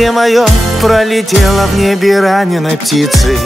Счастье мое пролетело в небе раненой птицей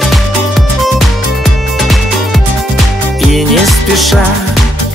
И не спеша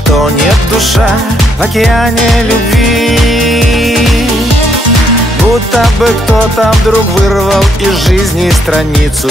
тонет душа в океане любви. Будто бы кто-то вдруг вырвал из жизни страницу.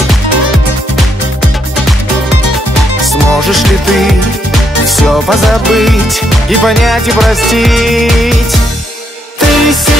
Сможешь ли ты все позабыть и понять и простить?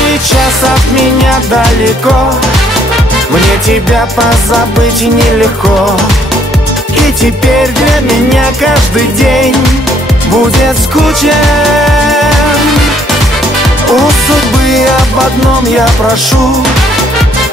Сейчас от меня далеко. Мне тебя позабыть нелегко. И теперь для меня каждый день будет скучен. У судьбы об одном я прошу.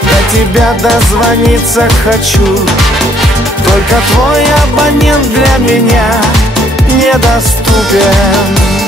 До тебя дозвониться хочу. Только твой абонент для меня недоступен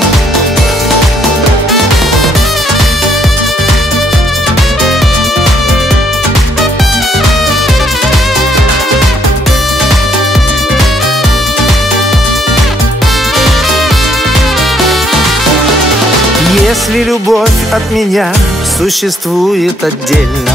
Если любовь от меня существует отдельно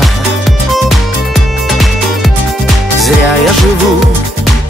Зря я живу,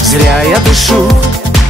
зря я дышу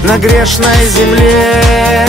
на грешной земле.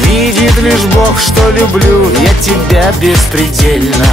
Видит лишь Бог, что люблю я тебя беспредельно.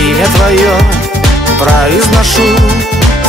Имя твое произношу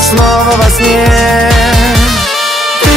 снова во сне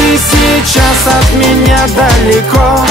ты сейчас от меня далеко.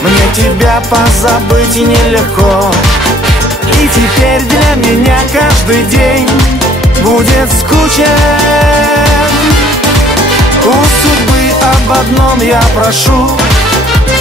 Мне тебя позабыть нелегко. И теперь для меня каждый день будет скучен. У судьбы об одном я прошу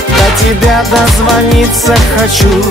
До тебя дозвониться хочу.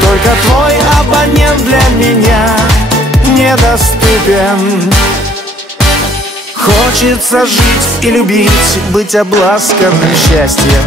Только твой абонент для меня недоступен Хочется жить и любить, быть обласканным счастьем.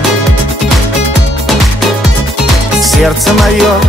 Сердце мое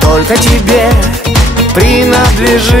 только тебе принадлежит.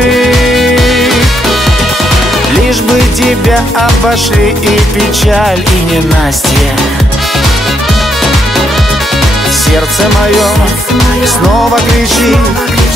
Лишь бы тебя обошли и печаль, и ненастье. Сердце мое снова кричит,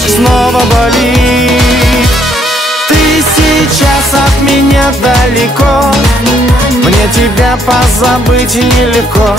снова болит ты сейчас от меня далеко. Мне тебя позабыть нелегко.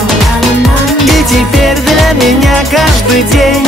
И теперь для меня каждый день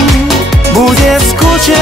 будет скучен.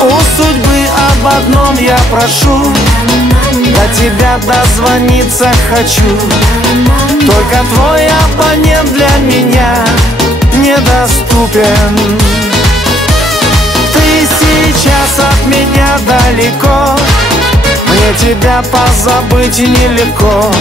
У судьбы об одном я прошу. До тебя дозвониться хочу. Только твой абонент для меня недоступен от меня далеко. Мне тебя позабыть нелегко.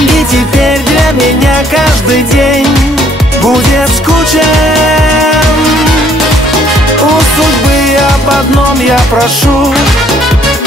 И теперь для меня каждый день будет скучен. У судьбы об одном я прошу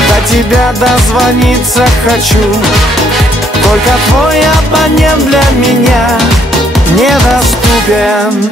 До тебя дозвониться хочу. Только твой абонент для меня недоступен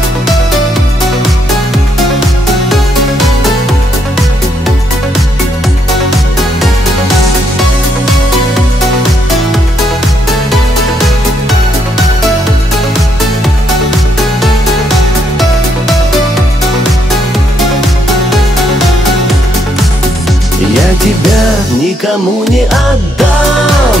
никому не отдам.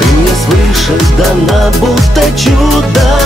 Ты мне свыше дана, будто чудо.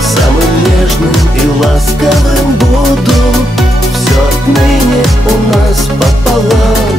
Самым нежным и ласковым буду. Все отныне у нас пополам.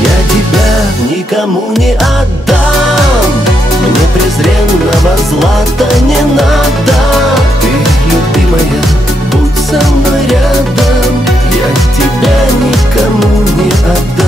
Я тебя никому не отдам. Мне презренного злата не надо. Ты, любимая, будь со мной рядом. Я тебя никому не отдам.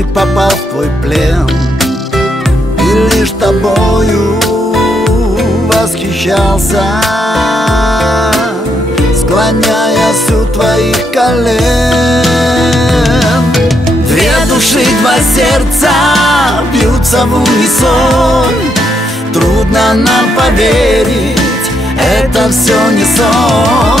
все не сон.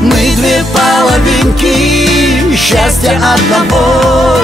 Мы две половинки счастья одного.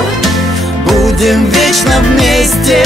Будем вечно вместе,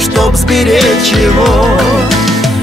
чтоб сберечь его.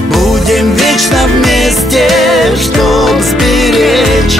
Будем вечно вместе, чтоб сберечь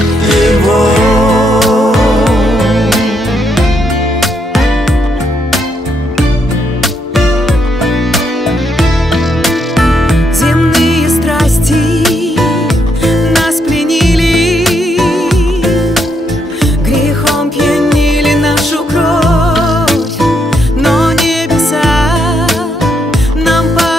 его.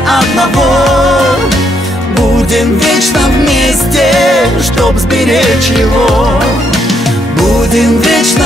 одного. Будем вечно вместе, чтоб сберечь его. Будем вечно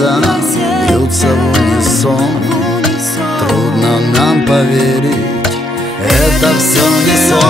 сердца бьются в унисон. Трудно нам поверить, это все не сон.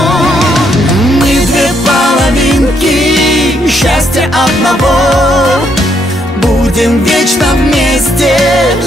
Мы две половинки счастья одного. Будем вечно вместе,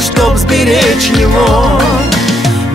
чтоб сберечь его.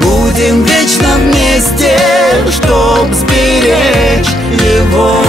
Будем вечно вместе, чтоб сберечь его.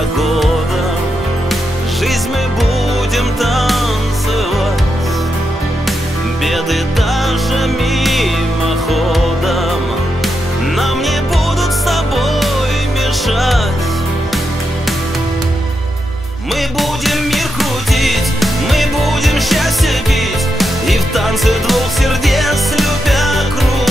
За годом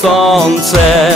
солнце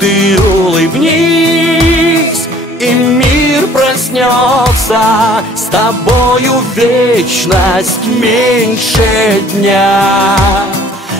Ты улыбнись, и мир проснется. С тобою вечность меньше дня.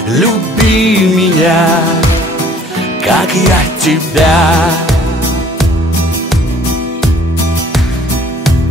Люби меня, как я тебя.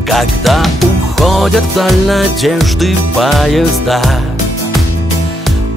Когда уходят вдаль надежды поезда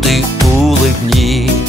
Ты улыбнись,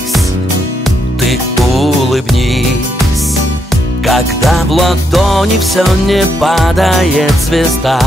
Когда в ладони все не падает звезда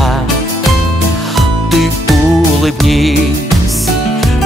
Ты улыбнись,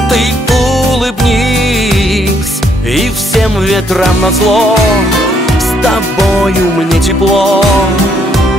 ты улыбнись И всем ветрам на зло С тобою мне тепло.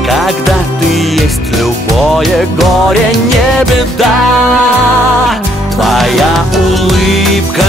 Когда ты есть любое горе не беда Твоя улыбка,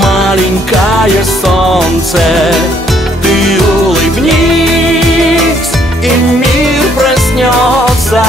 маленькое солнце Ты улыбнись, и мир проснется.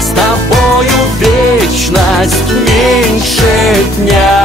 С тобою вечность меньше дня.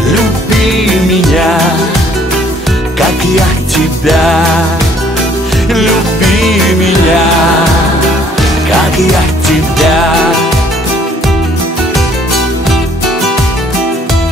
Люби меня, как я тебя. Люби меня, как я тебя.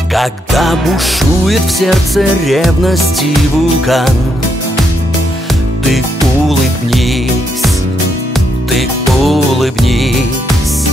Когда бушует в сердце ревности вулкан Ты улыбнись, ты улыбнись.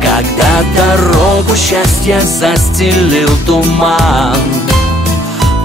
Когда дорогу счастья застелил туман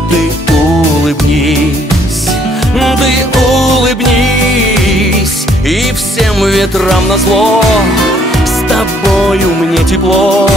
Ты улыбнись, ты улыбнись. И всем ветрам на зло С тобою мне тепло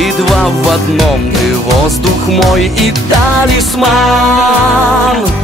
Ты два в одном, ты воздух мой и талисман.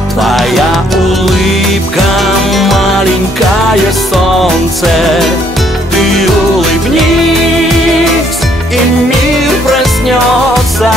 Твоя улыбка, маленькое солнце. Ты улыбнись, и мир проснется.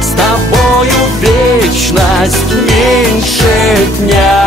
С тобою вечность меньше дня.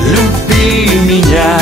Люби меня,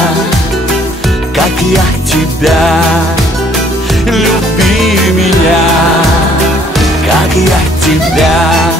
как я тебя Люби меня, как я тебя.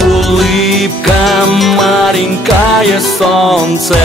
Улыбка, маленькое солнце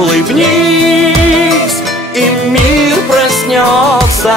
улыбнись, и мир проснется.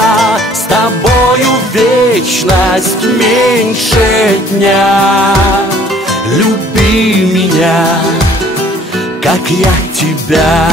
С тобою вечность меньше дня. Люби меня, как я тебя.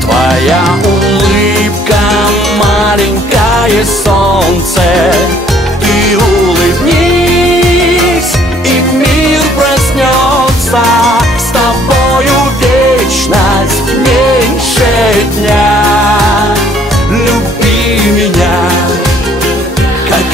Твоя улыбка, маленькое солнце Ты улыбнись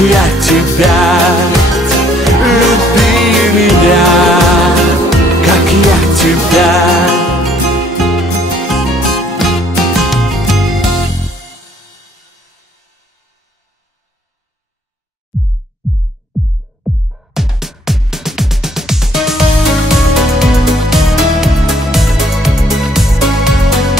я тебя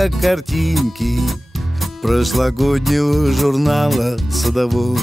как картинки Прошлогоднего журнала садового.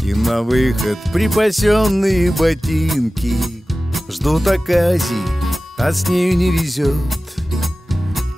И на выход припасенные ботинки Ждут оказий, а с нею не везет.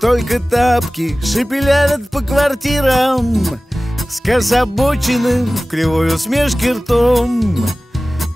Только тапки шепелят по квартирам Скособоченным в кривой усмешке ртом.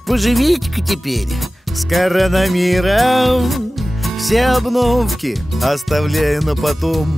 Поживите-ка теперь с коронамиром Все обновки оставляя на потом.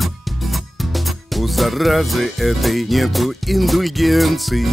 У заразы этой нету индульгенций.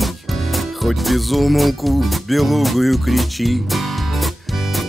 Хоть без умолку белугую кричи.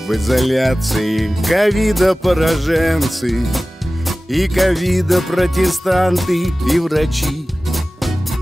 В изоляции ковида пораженцы. И ковида протестанты и врачи.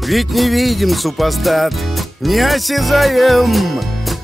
Ведь не видим супостат, не осязаем.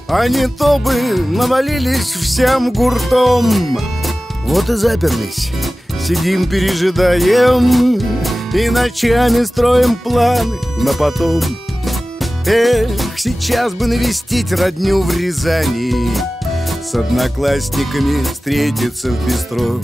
А не то бы навалились всем гуртом Вот и заперлись, сидим пережидаем И ночами строим планы на потом. Эх, сейчас бы навестить родню в Рязани С одноклассниками встретиться в бистро.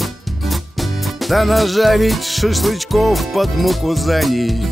Да нажарить шашлычков под муку зани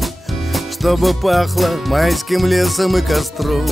Чтобы пахло майским лесом и костром.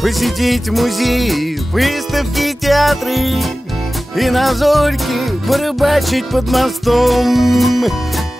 Посетить музеи, выставки, театры И на зорьке порыбачить под мостом.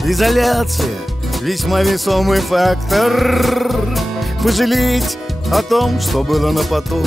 Изоляция – весьма весомый фактор. Пожалеть о том, что было на потом.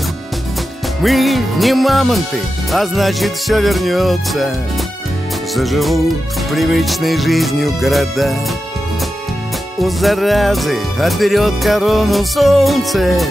Мы не мамонты, а значит все вернется Заживут привычной жизнью города. У заразы отберет корону солнце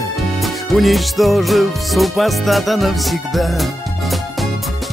Уничтожив супостата навсегда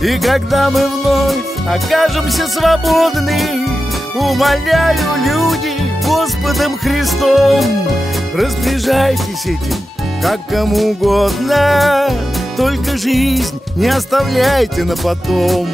И когда мы вновь окажемся свободны Умоляю, люди, Господом Христом Распоряжайтесь этим, как кому угодно. Только жизнь не оставляйте на потом.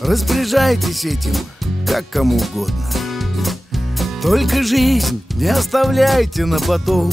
Распоряжайтесь этим, как кому угодно. Только жизнь не оставляйте на потом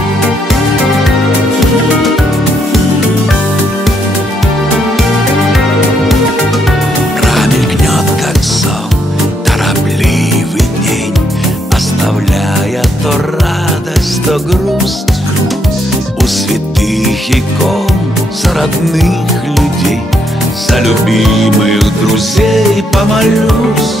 любимых друзей помолюсь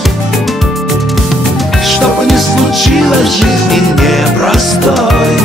что бы ни случилось в жизни непростой.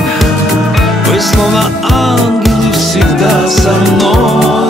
Вы словно ангелы всегда со мной.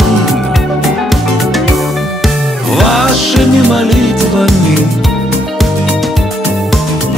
Вашими молитвами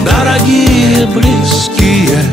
Дорогие близкие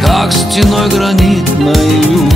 Как стеной гранитною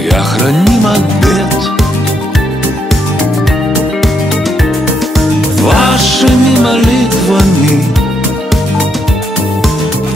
Я храним от бед Вашими молитвами.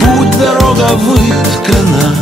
Путь дорога выткана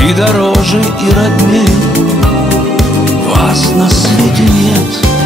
И дороже, и родней. Вас на свете нет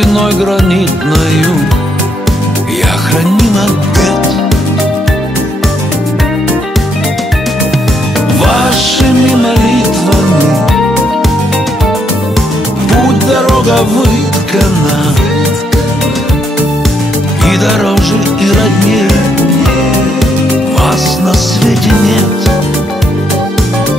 стеной гранитною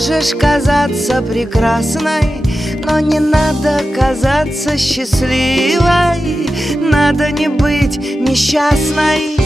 можешь казаться прекрасной, но не надо казаться счастливой, надо не быть несчастной,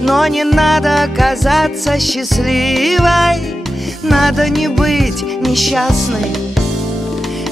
но не надо казаться счастливой, надо не быть несчастной.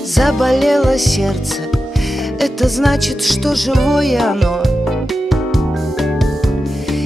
Заболело сердце, это значит, что живое оно.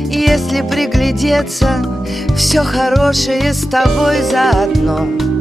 Если приглядеться, все хорошее с тобой заодно.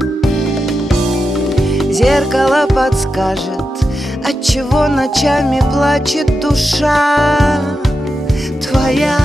Зеркало подскажет, от чего ночами плачет душа. Твоя,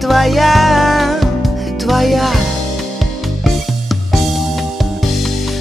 твоя, твоя.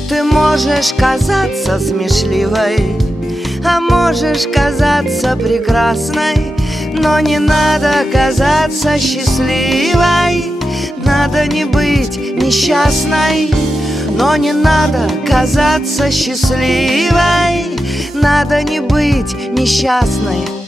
Ты можешь казаться смешливой, а можешь казаться прекрасной, но не надо казаться счастливой, надо не быть несчастной, но не надо казаться счастливой, надо не быть несчастной.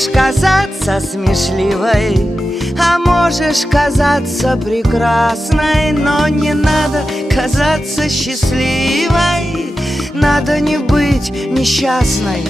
Можешь казаться смешливой, а можешь казаться прекрасной, но не надо казаться счастливой, надо не быть несчастной.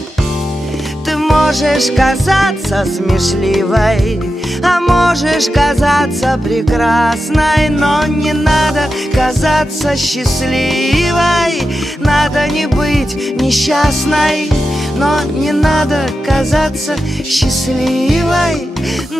Ты можешь казаться смешливой, а можешь казаться прекрасной, но не надо казаться счастливой, надо не быть несчастной. Но не надо казаться счастливой,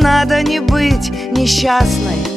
надо не быть несчастной.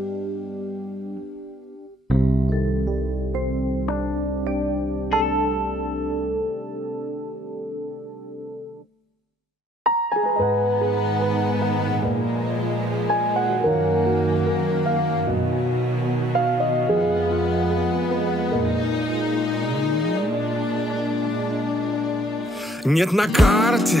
Нет на карте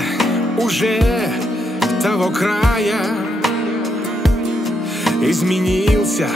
уже того края. Изменился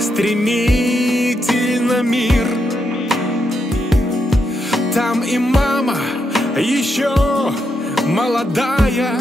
стремительно мир. Там и мама еще молодая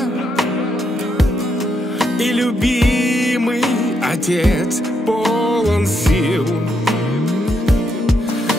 И любимый отец полон сил.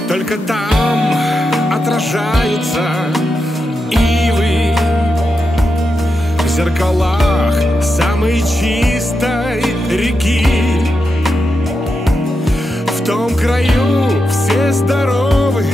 Только там отражаются ивы. В зеркалах самой чистой реки. В том краю все здоровы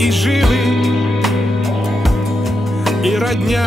и живы. И родня,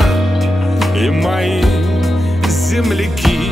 и мои земляки.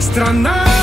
Страна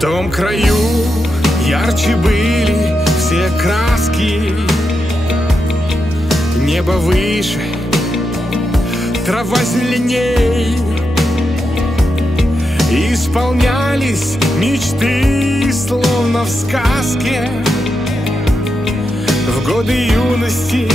том краю ярче были все краски. Небо выше, трава зеленей. Исполнялись мечты, словно в сказке. В годы юности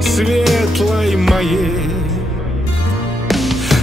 светлой моей.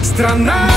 Страна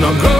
но годы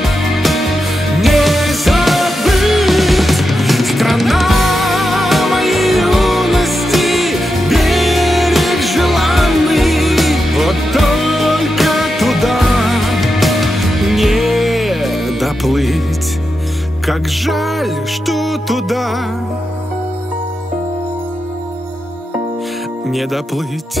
не доплыть.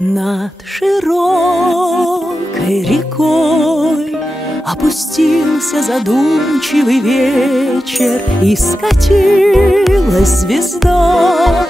Над широкой рекой Опустился задумчивый вечер И скатилась звезда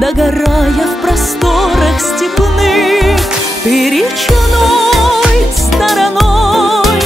Догорая в просторах степных Ты речной стороной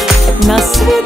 На свидание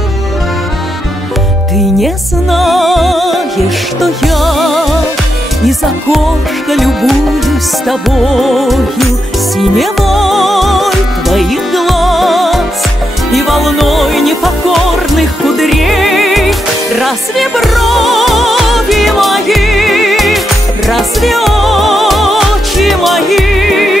тобою Синевой твоих глаз и волной непокорных кудрей. Разве брови мои, разве очи мои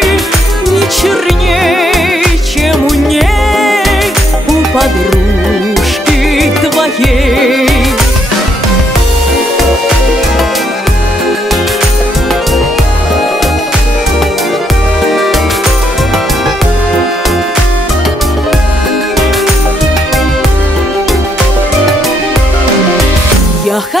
Не черней, чем у ней, у подружки твоей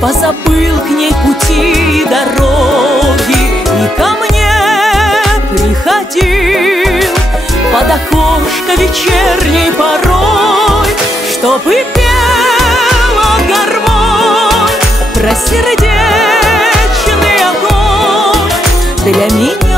Позабыл к ней пути и дороги И ко мне приходил. Под окошко вечерней порой Чтоб и пела гармонь Про сердечный огонь. Для меня,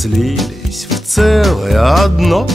слились в целое одно.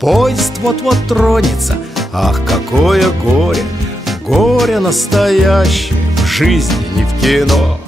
Поезд вот-вот тронется, ах, какое горе Горе настоящее, в жизни не в кино.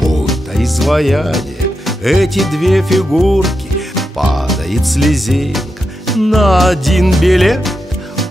Будто изваяние, эти две фигурки Падает слезинка на один билет.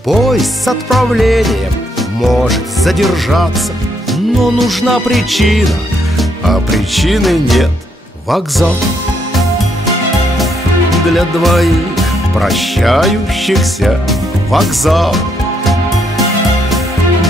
Поезд с отправлением может задержаться Но нужна причина, а причины нет. Вокзал для двоих прощающихся Вокзал.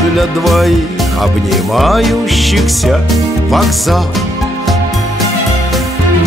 Для двоих обнимающихся Вокзал.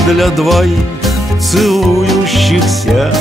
Для двоих целующихся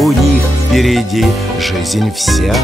У них впереди жизнь вся.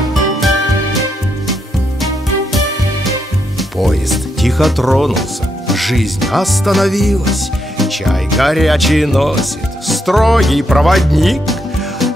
Поезд тихо тронулся, жизнь остановилась Чай горячий носит строгий проводник.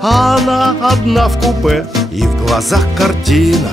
А она одна в купе и в глазах картина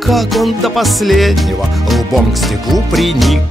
Как он до последнего лбом к стеклу приник.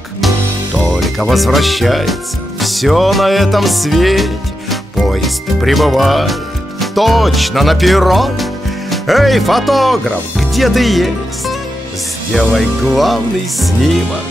Только возвращается все на этом свете Поезд прибывает точно на перрон Эй, фотограф, где ты есть? Сделай главный снимок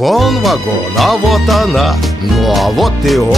Вон вагон, а вот она, ну а вот и он.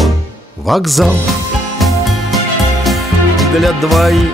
Вокзал. Для двоих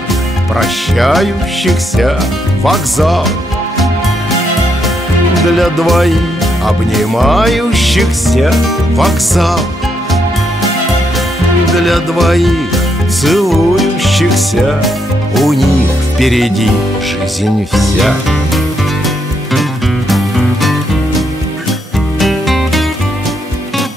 прощающихся Вокзал. Для двоих обнимающихся Вокзал. Для двоих целующихся У них впереди жизнь вся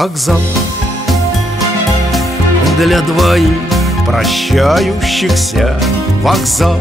Вокзал. Для двоих прощающихся Вокзал.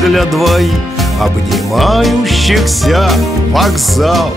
Для двоих обнимающихся Вокзал.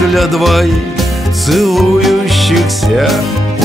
Для двоих целующихся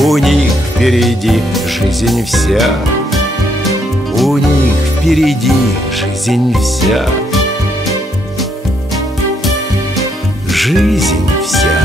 У них впереди жизнь вся. У них впереди жизнь вся Жизнь вся